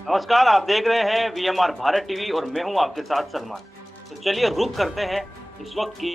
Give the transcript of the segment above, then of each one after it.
नमस्कार, आप देख रहे हैं वीएमआर भारत टीवी और मैं हूँ आपके साथ सलमान। तो चलिए रुक करते हैं इस वक्त की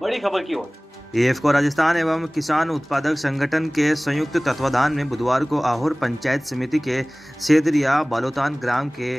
बड़ी खबर की ओर। एएफको राजस्थान एवं किसान उत्पादक संगठन के संयुक्त तत्वाधान में बुधवार को आहोर पंचायत समिति के सेदरिया बालोतान ग्राम के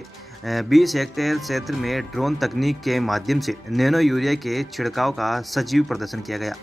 20 हेक्टेयर क्षेत्र में ड्रोन तकनीक के माध्यम से नैनो यूरिया के छिड़काव का सजीव प्रदर्शन किया गया।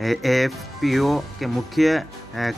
एएफपीओ के मुख्य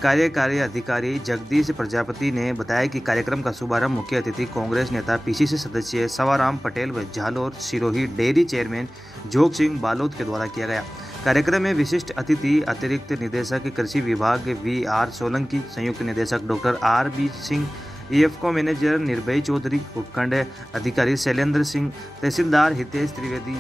कार्यकारी अधिकारी जगदीश प्रजापति ने बताया कि कार्यक्रम का शुभारंभ मुख्य अतिथि कांग्रेस नेता पीसीसी सदस्य सवाराम पटेल व झालोर सिरोही डेयरी चेयरमैन जोग सिंह बालोद के द्वारा किया गया। कार्यक्रम में विशिष्ट अतिथि अतिरिक्त निदेशक कृषि विभाग वी आर सोलंकी, संयुक्त निदेशक doctor R B Singh, IFFCO manager Nirbhay Chaudhary, उपखंड अधिकारी शैलेंद्र सिंह, तहसीलदार हितेश त्रिवेदी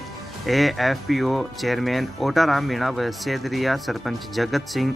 एएफपीओ चेयरमैन ओटाराम मीणा व सेदरिया सरपंच जगत सिंह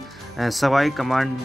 सवाई कमांड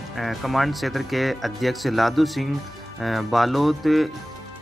कमांड क्षेत्र के अध्यक्ष लादू सिंह बालोद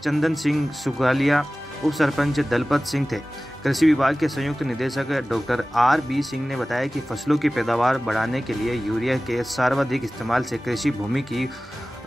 चंदन सिंह सुगालिया उप सरपंच दलपत सिंह थे। कृषि विभाग के संयुक्त निदेशक डॉक्टर आर बी सिंह ने बताया कि फ़सलों की पैदावार बढ़ाने के लिए यूरिया के सर्वाधिक इस्तेमाल से कृषि भूमि की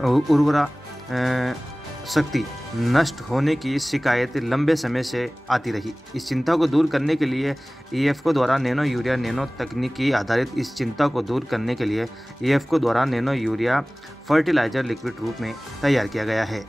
उर्वरा शक्ति नष्ट होने की शिकायत लंबे समय से आती रही। इस चिंता को दूर करने के लिए ईएफको द्वारा नैनो यूरिया नैनो तकनीकी आधारित इस चिंता को दूर करने के लिए ईएफको द्वारा नैनो यूरिया फर्टिलाइज़र लिक्विड रूप में तैयार किया गया है।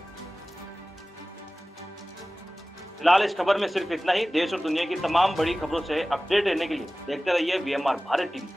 फ़िलहाल इस खबर में सिर्फ़ इतना ही। देश और दुनिया की तमाम बड़ी खबरों से अपडेट रहने के लिए देखते रहिए वी भारत टीवी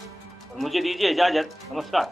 और मुझे दीजिए इजाज़त। नमस्कार।